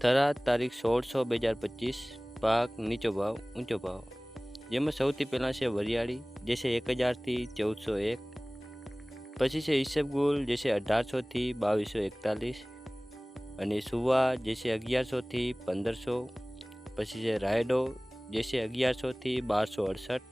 થરાદ તારીખ સોળસો બે હજાર પચીસ, પાક નીચો ભાવ, ઊંચો ભાવ. જેમાં સૌથી પહેલાં છે વરિયાળી, જે છે એક હજારથી ચૌદસો એક. પછી છે ઈસબગુલ જે છે અઢારસોથી બાવીસો એકતાલીસ. અને સુવા, જે છે અગિયારસોથી પંદરસો. પછી છે રાયડો, જે છે અગિયારસોથી બારસો અડસઠ.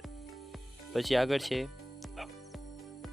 પછી આગળ છે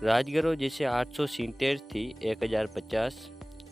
રાજગરો, જે છે આઠસો સિત્તેરથી એક હજાર પચાસ.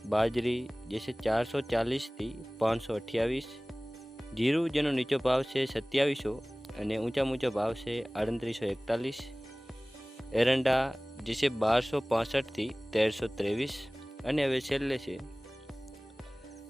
બાજરી, જે છે ચારસો ચાલીસથી પાંચસો અઠ્યાવીસ. જીરું જેનો નીચો ભાવ છે સત્યાવીસો અને ઊંચા ઊંચો ભાવ છે આડત્રીસો એકતાલીસ. એરંડા, જે છે બારસો પાસઠથી તેરસો ત્રેવીસ. અને હવે છેલ્લે છે,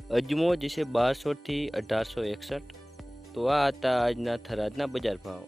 અજમો, જે છે બારસોથી અઢારસો એકસઠ. તો આ હતા આજના થરાદના બજાર ભાવ.